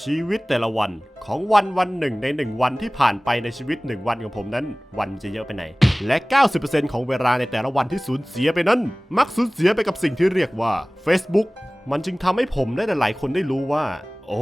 ชีวิตแต่ละวันของวันวันหนึ่งในหนึ่งวันที่ผ่านไปในชีวิตหนึ่งวันของผมนั้น วันจะเยอะไปไหน และ 90%ของเวลาในแต่ละวันที่สูญเสียไปนั้น มักสูญเสียไปกับสิ่งที่เรียกว่า Facebook มันจึงทำให้ผมและหลายๆคนได้รู้ว่า โอ้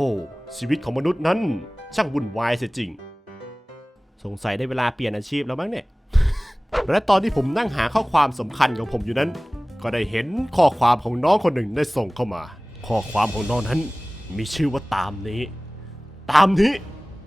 ชีวิตของมนุษย์นั้น ช่างวุ่นวายเสียจริง สงสัยได้เวลาเปลี่ยนอาชีพแล้วมั้งเนี่ย และตอนที่ผมนั่งหาข้อความสำคัญของผมอยู่นั้น ก็ได้เห็นข้อความของน้องคนหนึ่งได้ส่งเข้ามา ข้อความของน้องนั้น มีชื่อว่าตามนี้ ตามนี้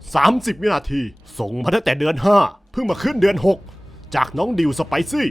30 วินาที ส่งมาตั้งแต่เดือน 5 เพิ่งมาขึ้นเดือน 6 จากน้องดิวสไปซี่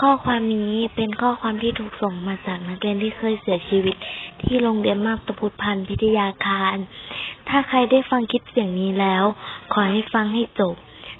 ข้อความนี้เป็นข้อความที่ถูกส่งมาจากนักเรียนที่เคยเสียชีวิต ที่โรงเรียนมาบตพุทธพันธ์พิทยาคาร ถ้าใครได้ฟังคลิปเสียงนี้แล้ว ขอให้ฟังให้จบ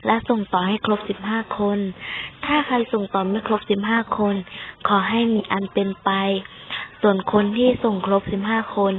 และส่งต่อให้ครบ 15 คน ถ้าใครส่งต่อไม่ครบ 15 คน ขอให้มีอันเป็นไป ส่วนคนที่ส่งครบ 15 คน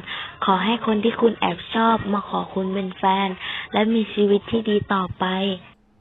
ขอให้คนที่คุณแอบชอบมาขอคุณเป็นแฟน และมีชีวิตที่ดีต่อไป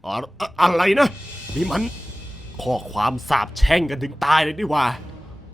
อะอะอะไรนะ นี่มัน ข้อความสาบแช่งกันถึงตายเลยนี่หว่า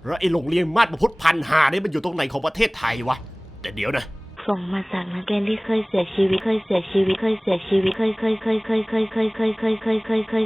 แล้วไอ้โรงเรียนมาดประพุทธพันหาเนี่ยมันอยู่ตรงไหนของประเทศไทยวะ แต่เดี๋ยวนะ ส่งมาจากนักเรียนที่เคยเสียชีวิตเคยเสียชีวิตเคยเสียชีวิตเคยเคยเคยเคยเคยเคยเคยเคยเคยเคยเคย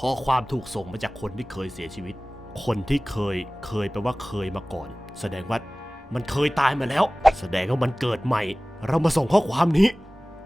ข้อความถูกส่งมาจากคนที่เคยเสียชีวิต คนที่เคยเคยแปลว่าเคยมาก่อน แสดงว่า มันเคยตายมาแล้ว แสดงว่ามันเกิดใหม่ เรามาส่งข้อความนี้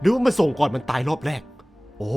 หรือว่ามันส่งก่อนมันตายรอบแรก โอ้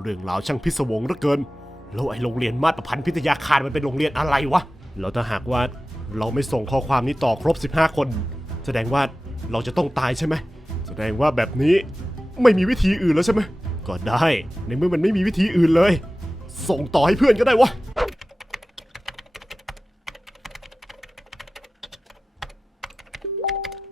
เรื่องราวช่างพิศวงเหลือเกิน แล้วไอ้โรงเรียนมาตรพันธ์พิทยาคารมันเป็นโรงเรียนอะไรวะแล้วถ้าหากว่าเราไม่ส่งข้อความนี้ต่อครบ 15 คน แสดงว่าเราจะต้องตายใช่ไหม แสดงว่าแบบนี้ไม่มีวิธีอื่นแล้วใช่ไหมก็ได้ ในเมื่อมันไม่มีวิธีอื่นเลย ส่งต่อให้เพื่อนก็ได้วะ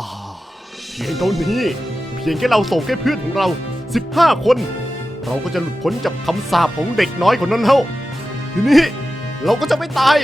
อ่าเพียงเท่านี้ เพียงแค่เราส่งแค่เพื่อนของเรา 15 คน เราก็จะหลุดพ้นจากคำสาปของเด็กน้อยคนนั้นแล้ว ทีนี้เราก็จะไม่ตาย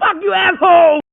Fuck you, asshole!